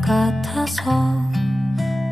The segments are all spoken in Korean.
같아서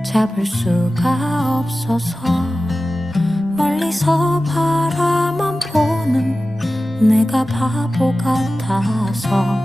잡을 수가 없어서 멀리서 바라만 보는 내가 바보 같아서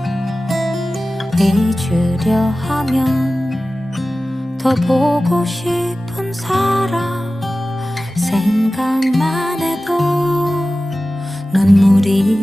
잊으려 하면 더 보고 싶은 사람 생각만 해도 눈물이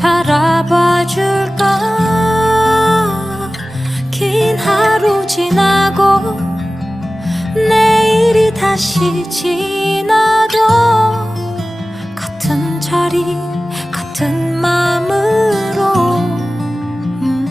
바라봐 줄까 긴 하루 지나고 내일이 다시 지나도 같은 자리 같은 마음으로 음.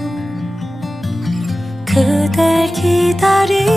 그댈 기다리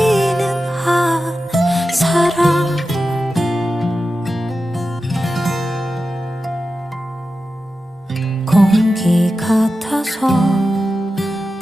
공기 같아서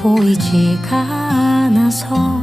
보이지가 않아서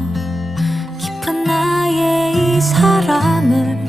깊은 나의 이 사랑을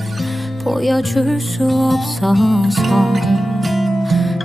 보여줄 수 없어서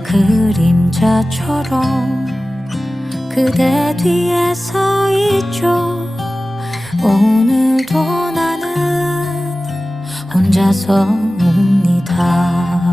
그림자처럼 그대 뒤에 서 있죠. 오늘도 나는 혼자서 웁니다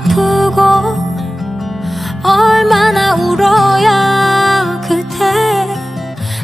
아프고 얼마나 울어야 그대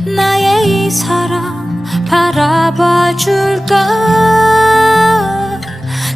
나의 이 사랑 바라봐 줄까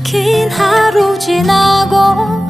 긴 하루 지나고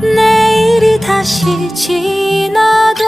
내일이 다시 지나도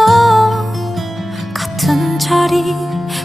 같은 자리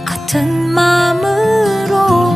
같은 마음으로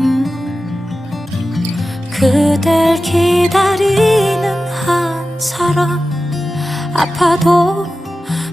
음. 그댈 기다리는 한 사람 아파도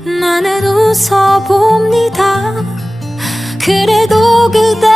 나는 웃어봅니다. 그래도 그대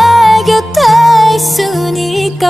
곁에 있으니까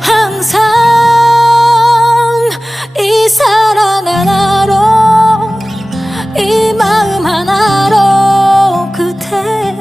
항상 이 사랑 하나로 이 마음 하나로 그대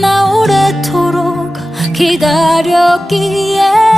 나 오래도록 기다렸기에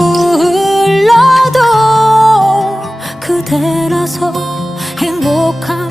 흘러도 그대라서 행복합니다